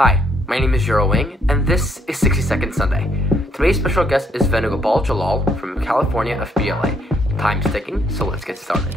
Hi, my name is Jero Wing, and this is 60 Second Sunday. Today's special guest is Venugopal Chillal from California FBLA. Time's ticking, so let's get started.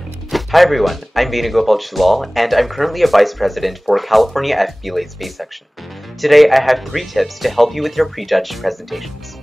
Hi everyone, I'm Venugopal Chillal, and I'm currently a Vice President for California FBLA's Bay Section. Today I have three tips to help you with your prejudged presentations.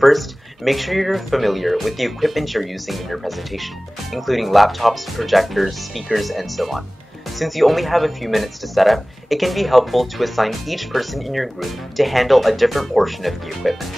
First, make sure you're familiar with the equipment you're using in your presentation, including laptops, projectors, speakers, and so on. Since you only have a few minutes to set up, it can be helpful to assign each person in your group to handle a different portion of the equipment.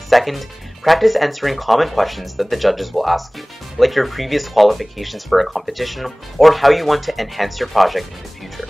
Second, practice answering common questions that the judges will ask you, like your previous qualifications for a competition or how you want to enhance your project in the future.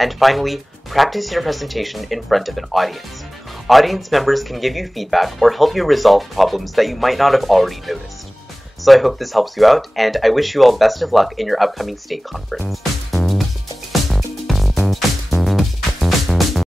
And finally, practice your presentation in front of an audience. Audience members can give you feedback or help you resolve problems that you might not have already noticed. So I hope this helps you out, and I wish you all best of luck in your upcoming state conference.